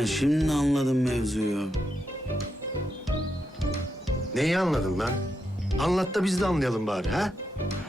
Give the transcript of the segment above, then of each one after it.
Ben şimdi anladım mevzuyu. Neyi anladın lan? Anlat da biz de anlayalım bari ha?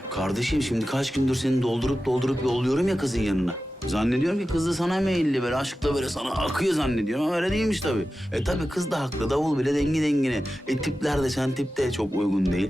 Kardeşim şimdi kaç gündür seni doldurup doldurup yolluyorum ya kızın yanına. Zannediyorum ki kız da sana meyilli böyle aşkla böyle sana akıyor zannediyorum ama öyle değilmiş tabii. E tabii kız da haklı davul bile dengi dengine. E tipler de sen tip de çok uygun değil.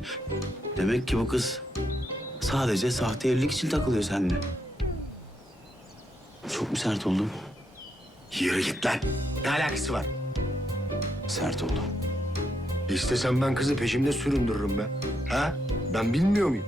Demek ki bu kız sadece sahte evlilik için takılıyor seninle. Çok mu sert oldum? Yürü git lan. Ne alakası var? Sert oldum. İstesem ben kızı peşimde süründürürüm be. Ha? Ben bilmiyor muyum?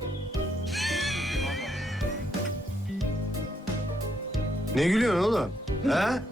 ne gülüyorsun oğlum? Ha?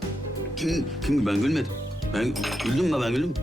Kim, kim ben gülmedim. Ben güldüm mü ben güldüm?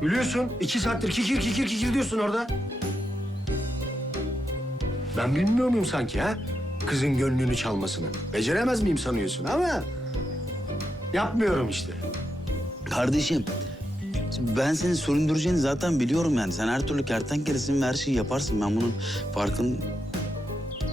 Gülüyorsun. İki saattir kikir kikir kikir diyorsun orada. Ben bilmiyor muyum sanki ha? Kızın gönlünü çalmasını. Beceremez miyim sanıyorsun ama... Yapmıyorum işte. Kardeşim ben seni süründüreceğini zaten biliyorum yani. Sen her türlü kertenkelesin ve her şeyi yaparsın. Ben bunun farkın...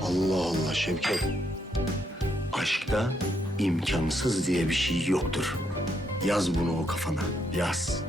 Allah Allah Şevket. Aşkta imkansız diye bir şey yoktur. Yaz bunu o kafana. Yaz.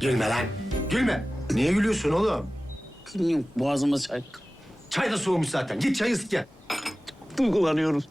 Gülme lan. Gülme. Niye gülüyorsun oğlum? Bilmiyorum boğazıma çay... Çay da soğumuş zaten. Git çay ısıt gel. Duygulanıyorum.